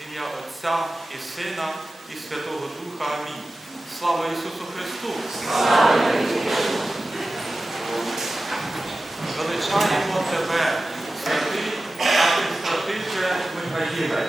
В ім'я Отця і Сина, і Святого Духа. Амінь. Слава Ісусу Христу! Величаємо Тебе, святий архистратиже Михаїле,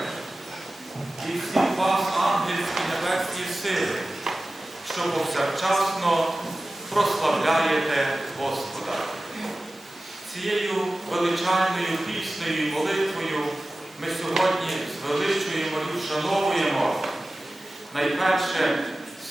і всіх вас, ангельські небесні сили, що повсякчасно прославляєте Господа. Цією величальною піснею молитвою ми сьогодні звеличуємо і вшановуємо найперше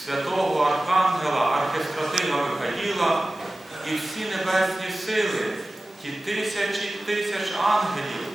святого Архангела, архистратига Михаїла і всі небесні сили, ті тисячі тисяч ангелів,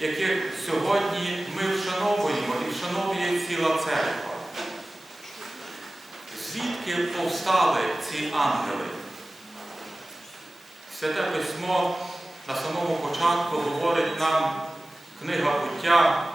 яких сьогодні ми вшановуємо і вшановує ціла церква. Звідки повстали ці ангели? Святе письмо на самому початку говорить нам книга буття,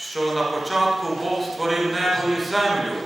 що на початку Бог створив небо і землю.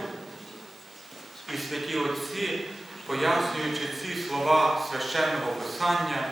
І святі Отці, пояснюючи ці слова священного Писання,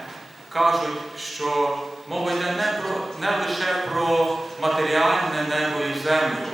кажуть, що мова йде не, про, не лише про матеріальне небо і землю,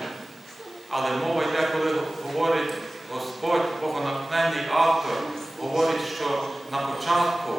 але мова йде, коли говорить Господь, богонатхненний автор, говорить, що на початку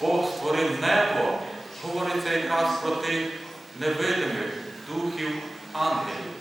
Бог створив небо, говориться якраз про тих невидимих духів ангелів.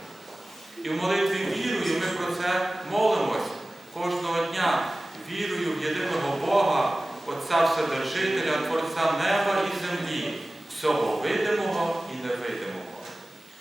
І в молитві вірою ми про це молимось кожного дня. Вірою в єдиного Бога, Отця Вседержителя, Творця неба і землі, всього видимого і невидимого.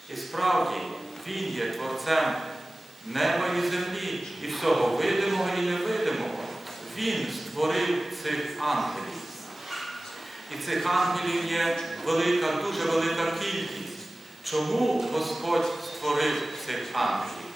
І справді Він є Творцем неба і землі, і всього видимого і невидимого. Він створив цих ангелів. І цих ангелів є велика, дуже велика кількість. Чому Господь створив цих ангелів?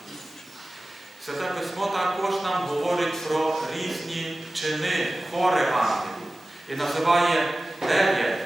Святе Письмо також нам говорить про різні чини хори ангелів і називає дев'ять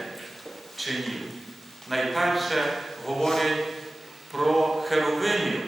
чинів. Найперше говорить про херовимів.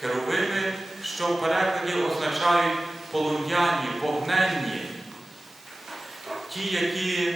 Херовими, що в перекладі означають полум'яні, вогненні, ті, які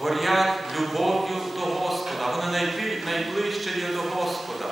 горять любов'ю до Господа, вони найближче є до Господа.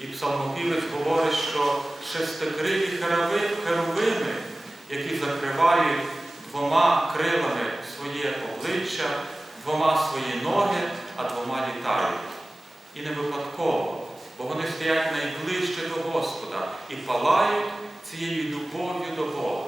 І псалмопівець говорить, що шестикрилі херовими, які закривають двома крилами своє обличчя, двома свої ноги, а двома літають. І не випадково, бо вони стоять найближче до Господа і палають цією любов'ю до Бога.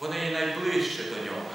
Вони є найближче до нього.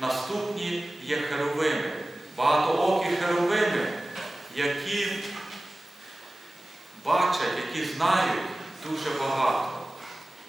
Наступні є херовими, багатоокі херовими, які бачать, які знають дуже багато.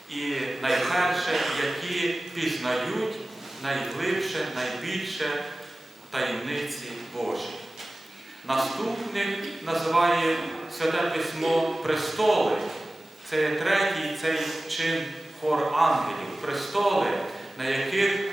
І найперше, які пізнають найглибше, найбільше таємниці Божі. Наступних називає Святе Письмо престоли. Це третій цей чин хор ангелів, престоли, на яких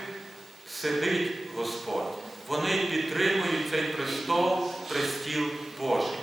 сидить Господь. Вони підтримують цей престол, престіл Божий.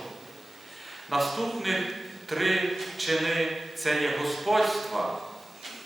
Наступних три чини це є господства,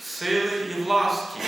сили і власті.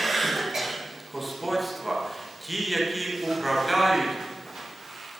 Господства, ті, які управляють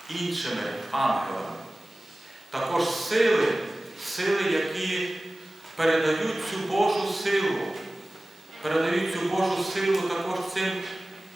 іншими ангелами. Також сили, сили, які передають цю Божу силу, передають цю Божу силу також цим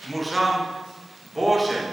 мужам Божим,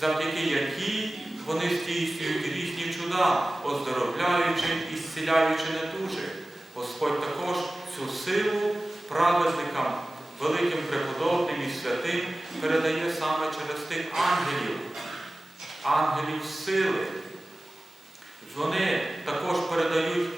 завдяки якій вони здійснюють різні чуда, оздоровляючи і зціляючи недужих. Господь також цю силу праведникам, великим преподобним і святим передає саме через тих ангелів, ангелів сили. Вони також передають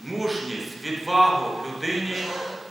мужність, відвагу людині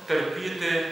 терпіти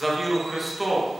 за віру Христову.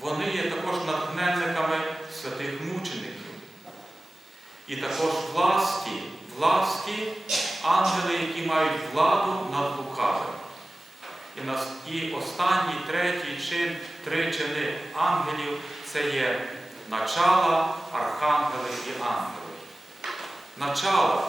Вони є також натхненниками святих мучеників. І також власті, власті, ангели, які мають владу над лукавим. І, нас, і останній, третій чин, три чини ангелів це є начала, архангели і ангели. Начала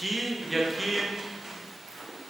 ті, які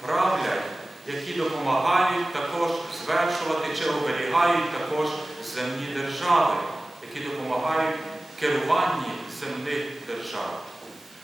правлять, які допомагають також звершувати чи оберігають також земні держави, які допомагають керуванні земних держав.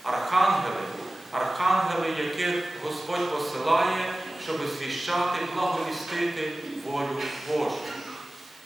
архангели, архангели, яких Господь посилає, щоб звіщати, благовістити волю Божу.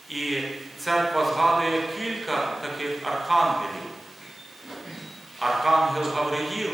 І церква згадує кілька таких архангелів. Архангел Гавриїл,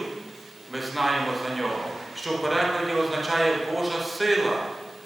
ми знаємо за нього, що в перекладі означає Божа сила.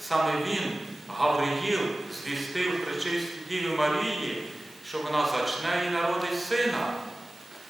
Саме він, Гавриїл, звістив причистій Діві Марії, що вона зачне і народить сина.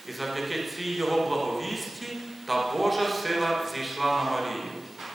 І завдяки цій його благовісті та Божа сила зійшла на Марію.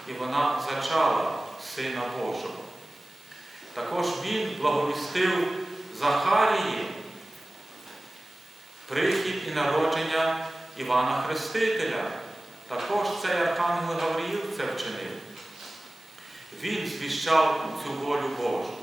І вона зачала Сина Божого. Також він благовістив Захарії прихід і народження Івана Хрестителя. Також цей архангел Гавриїл це вчинив. Він звіщав цю волю Божу.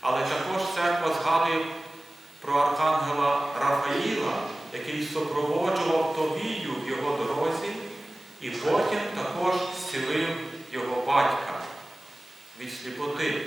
Але також церква згадує про архангела Рафаїла, який супроводжував Товію в його дорозі, і потім також зцілив його батька від сліпоти.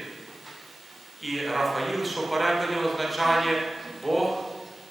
І Рафаїл, що перекладі означає Бог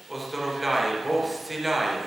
оздоровляє, Бог зціляє.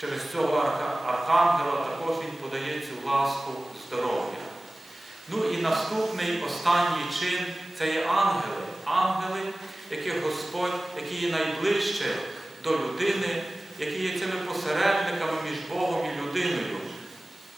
Через цього архангела також він подає цю ласку здоров'я. Ну і наступний останній чин це є ангели. Ангели, яких Господь, які є найближче до людини, які є цими посередниками між Богом і людиною,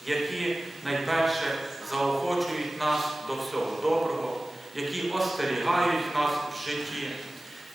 які найперше заохочують нас до всього доброго, які остерігають нас в житті,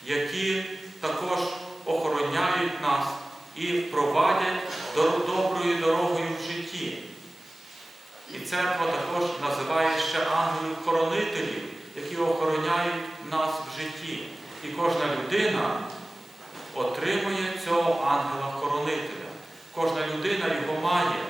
які також охороняють нас і провадять доброю дорогою в житті. І церква також називає ще ангелів-хоронителів, які охороняють нас в житті. І кожна людина отримує цього ангела-хоронителя. Кожна людина його має.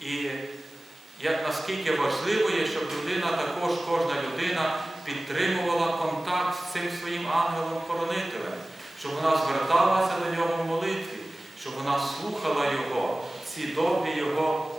І як наскільки важливо є, щоб людина також, кожна людина підтримувала контакт з цим своїм ангелом-хоронителем, щоб вона зверталася до нього в молитві, щоб вона слухала Його, ці добрі Його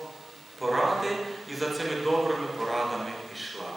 поради і за цими добрими порадами йшла.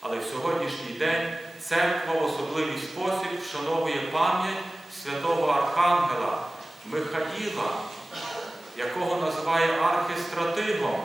Але в сьогоднішній день церква в особливий спосіб вшановує пам'ять святого Архангела Михаїла, якого називає архістратигом,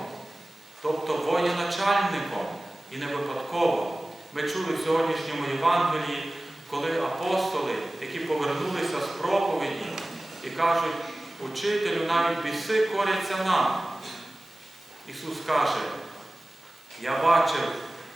тобто воєначальником, і не випадково. Ми чули в сьогоднішньому Євангелії, коли апостоли, які повернулися з проповіді і кажуть, учителю, навіть біси коряться нам. Ісус каже, я бачив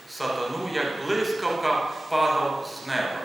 сатану, як блискавка падав з неба.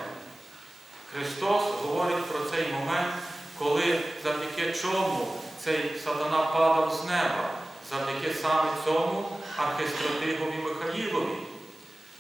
Христос говорить про цей момент, коли завдяки чому цей сатана падав з неба, завдяки саме цьому архистратигові Михаїлові.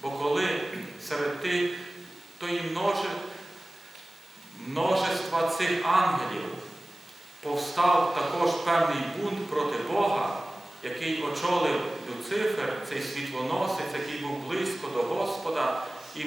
Бо коли серед тих тої множе, множества цих ангелів повстав також певний бунт проти Бога, який очолив Люцифер, цей світлоносець, який був близько до Господа і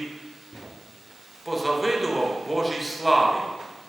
позавидував Божій славі.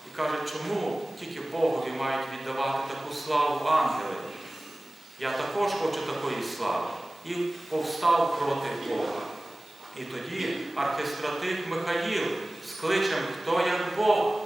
І каже, чому тільки Богові мають віддавати таку славу ангели? Я також хочу такої слави. І повстав проти Бога. І тоді архистратик Михаїл з кличем Хто як Бог?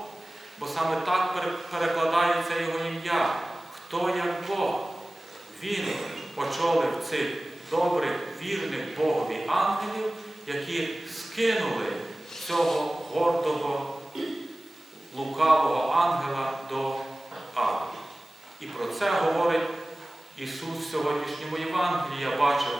Бо саме так перекладається його ім'я. Хто як Бог? Він очолив цих добрих, вірних Богові ангелів, які скинули цього гордого, лукавого ангела до аду. І про це говорить Ісус в сьогоднішньому Євангелії. Я бачив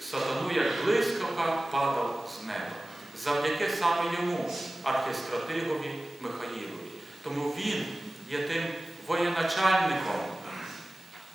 сатану, як блискавка падав з неба. Завдяки саме йому, архистратигові Михаїлові. Тому він є тим воєначальником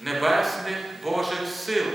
небесних Божих сил.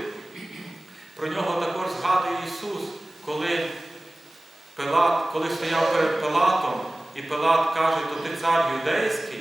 Про нього також згадує Ісус, коли Пилат, коли стояв перед Пилатом, і Пилат каже, то ти цар юдейський.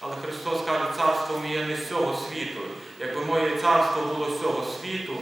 Але Христос каже, царство моє не з цього світу. Якби моє царство було з цього світу,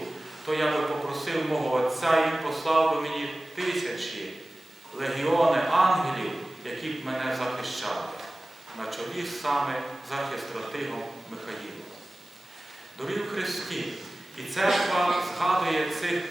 то я би попросив мого Отця і послав би мені тисячі легіони ангелів, які б мене захищали. На чолі саме захист стратигом Михаїла. Дорів Христі. І церква згадує цих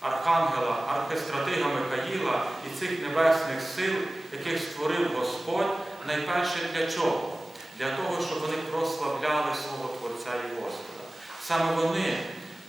архангела, архистратига Михаїла і цих небесних сил, яких створив Господь, найперше для чого? для того, щоб вони прославляли свого Творця і Господа. Саме вони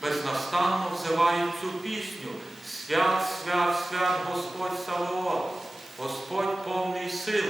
безнастанно взивають цю пісню Свят, свят, свят Господь Саваоф, Господь повний сил.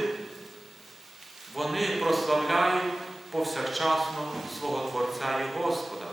Вони прославляють повсякчасно свого Творця і Господа.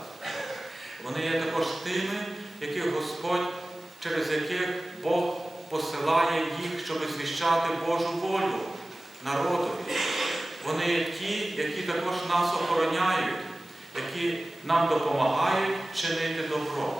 Вони є також тими, яких Господь, через яких Бог посилає їх, щоб звіщати Божу волю народові. Вони є ті, які також нас охороняють, які нам допомагають чинити добро.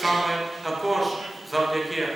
Саме також завдяки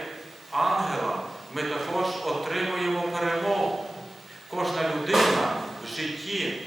ангелам ми також отримуємо перемогу. Кожна людина житті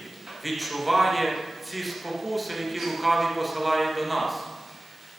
відчуває ці спокуси, які лукаві посилає до нас.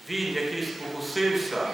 Він, який спокусився,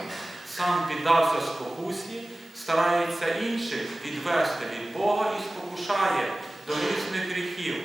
сам піддався спокусі, старається інших відвести від Бога і спокушає до різних гріхів,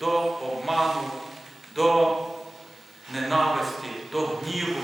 до обману, до ненависті, до гніву,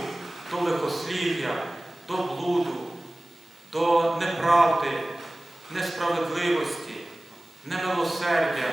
до лихослів'я, до блуду, до неправди, несправедливості, немилосердя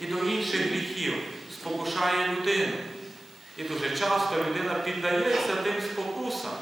і до інших гріхів спокушає людину. І дуже часто людина піддається тим спокусам.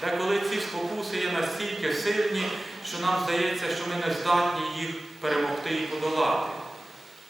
Деколи ці спокуси є настільки сильні, що нам здається, що ми не здатні їх перемогти і подолати.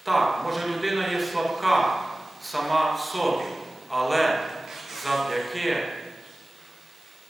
Так, може людина є слабка сама в собі, але завдяки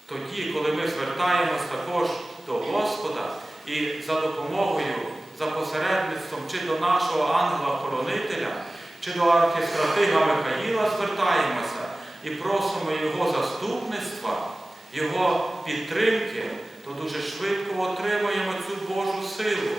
тоді, коли ми звертаємось також до Господа і за допомогою, за посередництвом чи до нашого ангела-хоронителя, чи до архістратига Михаїла звертаємося і просимо Його заступництва, Його підтримки, то дуже швидко отримаємо цю Божу силу,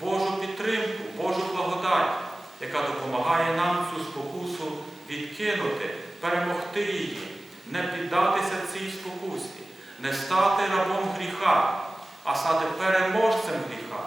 Божу підтримку, Божу благодать, яка допомагає нам цю спокусу відкинути, перемогти її, не піддатися цій спокусі, не стати рабом гріха, а стати переможцем гріха.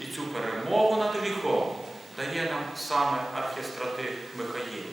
І цю перемогу над гріхом дає нам саме архістратиг Михаїл.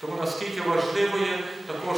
Тому наскільки важливо є також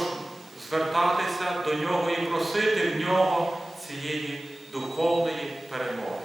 звертатися до нього і просити в нього цієї духовної перемоги.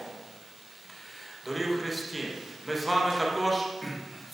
Дорогі в Христі, ми з вами також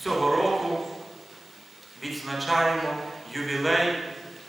цього року відзначаємо ювілей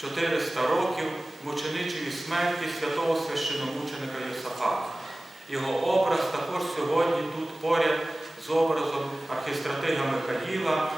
400 років мученичої смерті святого священомученика Йосафата. Його образ також сьогодні тут поряд з образом архістратига Михаїла,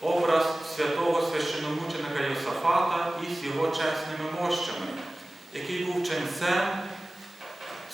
образ святого священомученика Йосафата із його чесними мощами, який був ченцем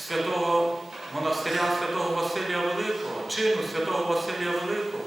святого монастиря святого Василія Великого, чину святого Василія Великого,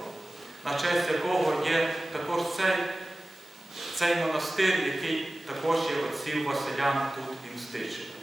на честь якого є також цей, цей монастир, який також є отців Василян тут і Мстичево.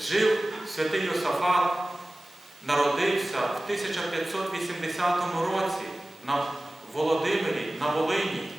Жив святий Йосафат, народився в 1580 році на Володимирі, на Волині.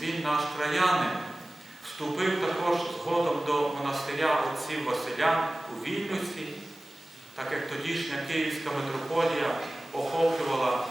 Він наш краянин. Вступив також згодом до монастиря отців Василян у Вільнюсі, так як тодішня Київська митрополія охоплювала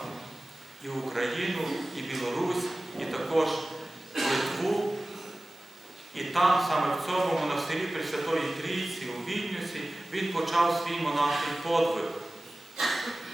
і Україну, і Білорусь, і також Литву. І там, саме в цьому монастирі Пресвятої Трійці у Вільнюсі, він почав свій монаший подвиг.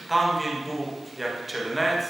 Там він був як чернець,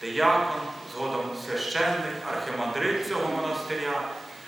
диякон, згодом священник, архимандрит цього монастиря,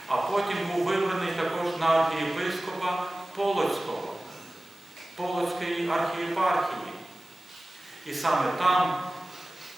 а потім був вибраний також на архієпископа Полоцького, Полоцької архієпархії. І саме там,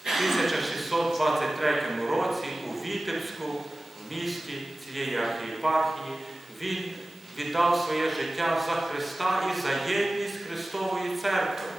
в 1623 році, у Вітебську, місті цієї архієпархії, він віддав своє життя за Христа і за єдність Христової церкви,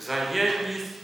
за єдність,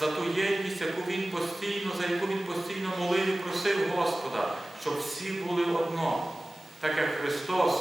за ту єдність, яку він постійно, за яку він постійно молив і просив Господа, щоб всі були одно. Так як Христос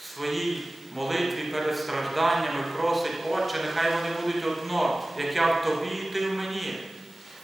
в своїй молитві перед стражданнями просить, Отче, нехай вони будуть одно, як я в тобі і ти в мені.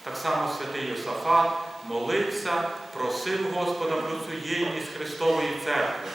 Так само святий Йосафат молився, просив Господа про цю єдність Христової церкви,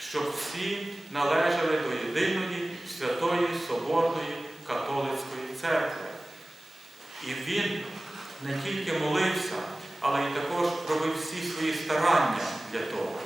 щоб всі належали до єдиної святої Соборної католицької церкви. І він не тільки молився, але й також робив всі свої старання для того,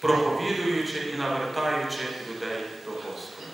проповідуючи і навертаючи людей до Господа.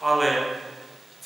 Але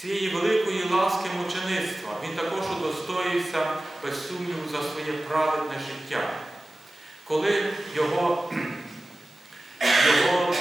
цієї великої ласки мучеництва. Він також удостоївся, без сумніву, за своє праведне життя. Коли його, його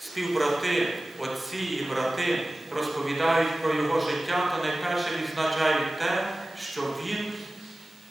співбрати, отці і брати розповідають про його життя, то найперше відзначають те, що він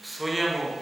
в своєму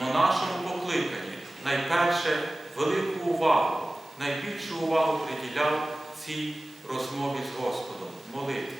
монашому покликанні найперше велику увагу, найбільшу увагу приділяв цій розмові з Господом, молитві.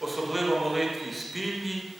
Особливо молитві спільній,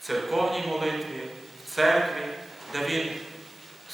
церковній молитві, в церкві, де він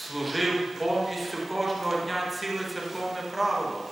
служив повністю кожного дня ціле церковне правило.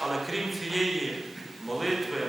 Але крім цієї молитви,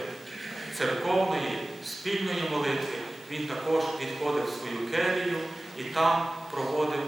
церковної, спільної молитви, він також відходив в свою келію і там проводив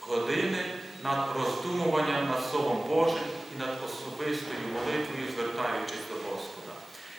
години над роздумуванням над Словом Божим і над особистою молитвою, звертаючись до Господа.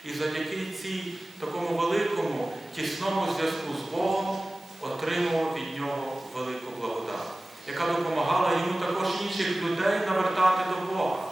І завдяки цій такому великому, тісному зв'язку з Богом отримував від нього велику благодать, яка допомагала йому також інших людей навертати до Бога.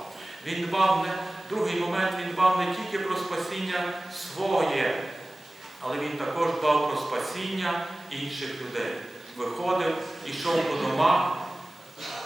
Він дбав не другий момент, він дбав не тільки про спасіння своє, але він також дбав про спасіння інших людей. Виходив, ішов по домах,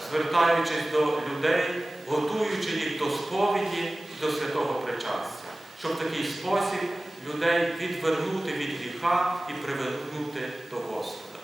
звертаючись до людей, готуючи їх до сповіді, до святого причастя, щоб в такий спосіб людей відвернути від гріха і привернути до Господа.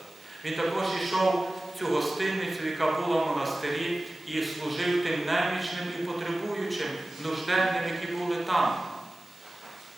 Він також йшов в цю гостиницю, яка була в монастирі, і служив тим немічним і потребуючим, нужденним, які були там,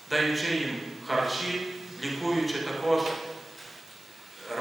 даючи їм харчі, лікуючи також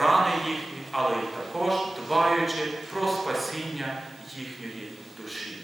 рани їхні, але й також дбаючи про спасіння їхньої душі.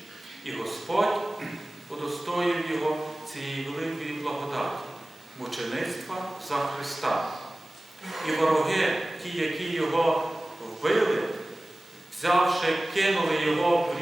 І Господь удостоїв його цієї великої благодаті, мучеництва за Христа. І вороги, ті, які його вбили, взявши, кинули його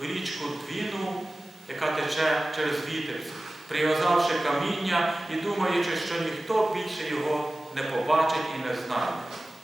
в річку Двіну, яка тече через Вітебськ, прив'язавши каміння і думаючи, що ніхто більше його не побачить і не знає.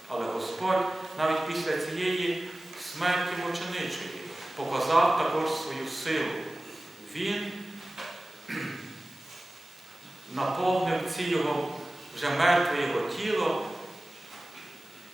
Але Господь навіть після цієї смерті мученичої показав також свою силу. Він наповнив ці його вже мертве його тіло,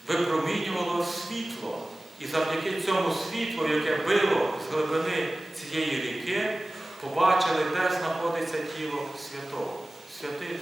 випромінювало світло. І завдяки цьому світлу, яке било з глибини цієї ріки, побачили, де знаходиться тіло святого, святителя.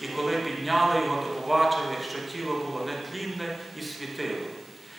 І коли підняли його, то побачили, що тіло було нетлінне і світило.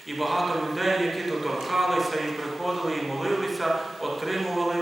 І багато людей, які доторкалися і приходили і молилися, отримували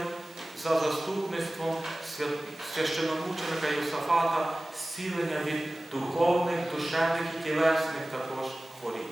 за заступництвом свя- священомученика Йосафата зцілення від духовних, душевних і тілесних також хворіб.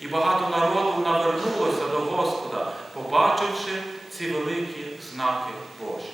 І багато народу навернулося до Господа, побачивши ці великі знаки Божі.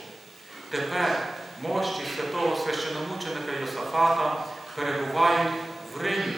Тепер мощі святого священомученика Йосафата перебувають в Римі,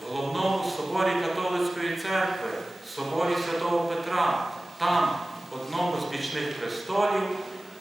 в головному соборі Католицької церкви, соборі святого Петра. Там, в одному з бічних престолів,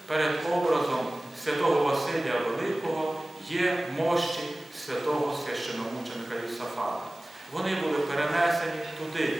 перед образом святого Василія Великого є мощі святого священомученика Йосафата. Вони були перенесені туди.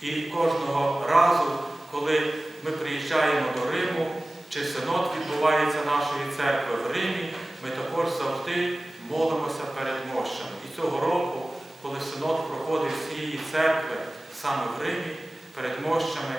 І кожного разу, коли ми приїжджаємо до Риму, чи синод відбувається нашої церкви в Римі, ми також завжди молимося перед мощами. І цього року, коли синод проходив з цієї церкви саме в Римі, перед мощами,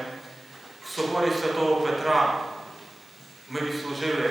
в соборі святого Петра ми відслужили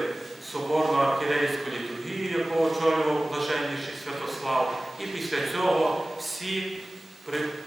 соборну архірейську літургію, яку очолював блаженніший Святослав. І після цього всі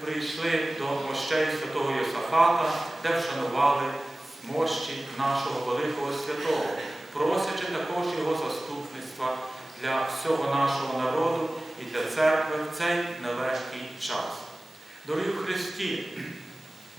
прийшли до мощей святого Йосафата, де вшанували мощі нашого великого святого, просячи також його заступництва для всього нашого народу і для церкви в цей нелегкий час. Дорогі Христі,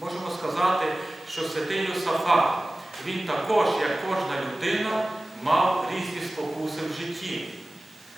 можемо сказати, що святий Йосафат, він також, як кожна людина, мав різні спокуси в житті.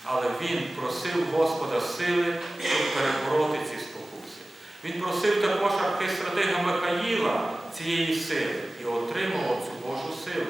Але він просив Господа сили, щоб перебороти ці спокуси. Він просив також архистратига Михаїла цієї сили і отримував цю Божу силу,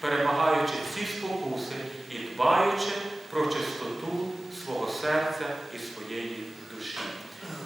перемагаючи ці спокуси і дбаючи про чистоту свого серця і своєї душі.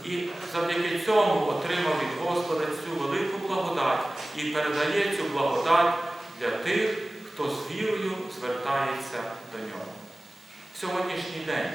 І завдяки цьому отримав від Господа цю велику благодать і передає цю благодать для тих, хто з вірою звертається до нього. В сьогоднішній день,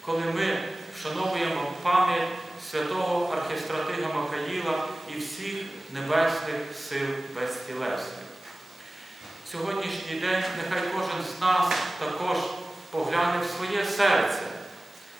коли ми вшановуємо пам'ять святого архістратига Михаїла і всіх небесних сил безтілесних. Сьогоднішній день нехай кожен з нас також погляне в своє серце,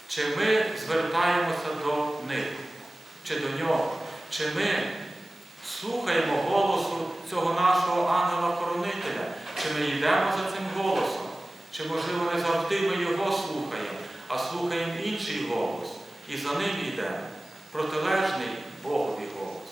чи ми звертаємося до них, чи до нього, чи ми слухаємо голосу цього нашого ангела-хоронителя, чи ми йдемо за цим голосом, чи, можливо, не завжди ми його слухаємо, а слухаємо інший голос і за ним йдемо, протилежний Богові голос.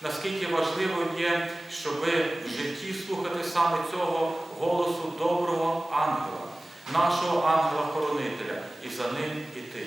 Наскільки важливо є, щоб в житті слухати саме цього голосу доброго ангела, нашого ангела-хоронителя, і за ним іти.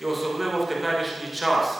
І особливо в теперішній час,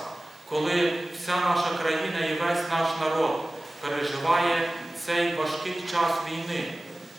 коли вся наша країна і весь наш народ переживає цей важкий час війни,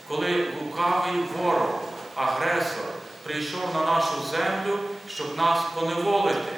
коли лукавий ворог, агресор прийшов на нашу землю, щоб нас поневолити.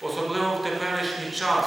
Особливо в теперішній час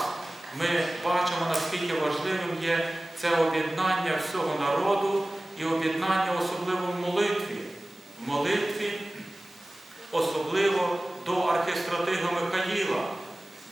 ми бачимо, наскільки важливим є це об'єднання всього народу і об'єднання особливо в молитві. В молитві особливо до архістратига Михаїла,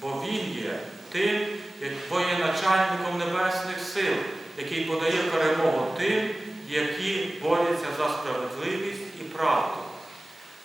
бо він є тим, як воєначальником небесних сил, який подає перемогу тим, які борються за справедливість і правду.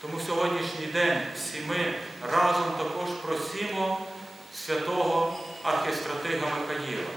Тому сьогоднішній день всі ми разом також просимо святого архістратига Михаїла,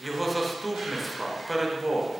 його заступництва перед Богом.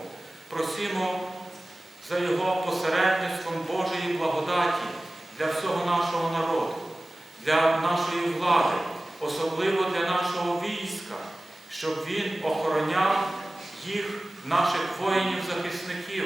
Просимо за його посередництвом Божої благодаті для всього нашого народу, для нашої влади, особливо для нашого війська, щоб він охороняв їх, наших воїнів-захисників,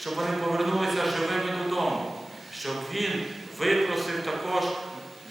щоб вони повернулися живими додому, щоб він випросив також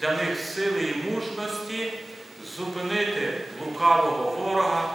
для них сили і мужності зупинити лукавого ворога,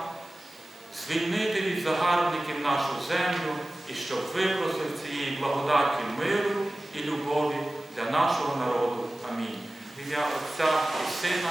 звільнити від загарбників нашу землю і щоб випросив цієї благодаті миру і любові для нашого народу. Амінь. Ім'я Отця і Сина